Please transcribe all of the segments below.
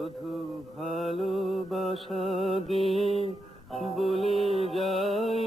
শুধু ভালোবাসা দিয়ে বলে যাই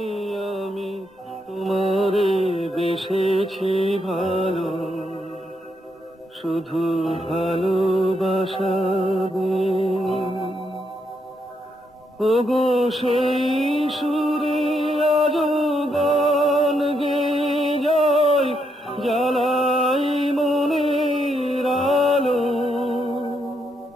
আমি, তোমারে বেসেছি ভালো। শুধু ভালোবাসা দিয়ে। ওগো সেই সুরে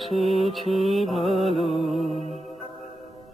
বেসেছি ভালো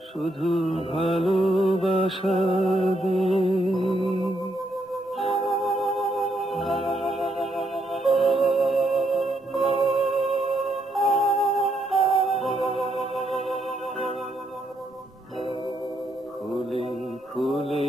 শুধু ভালোবাসা দিয়ে ফুলে ফুলে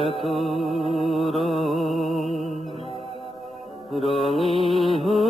এত রঙে হলি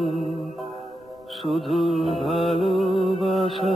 শুধু ভালোবাসা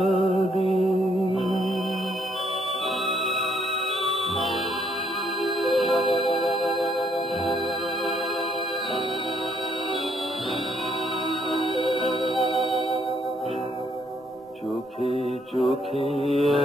চোখে চোখে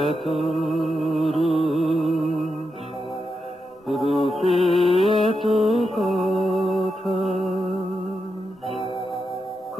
এত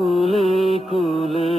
কুলে কুলে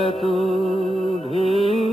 এত ঢেউ,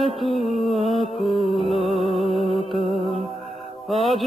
এত আজ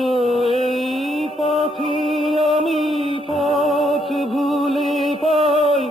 এই পথে আমি পথ ভুলে পাই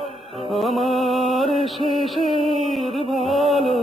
আমার শেষের ভালো।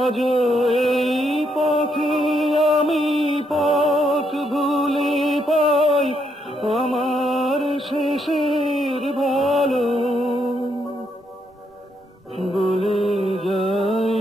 আজ এই পথে শেষের ভালো বলে যাই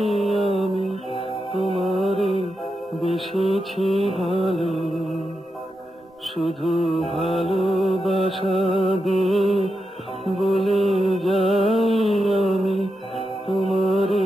আমি তোমারে বেসেছি ভালো শুধু ভালোবাসা দিয়ে বলে যাই আমি তোমারে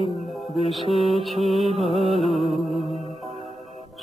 বেসেছি ভালো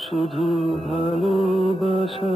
শুধু ভালোবাসা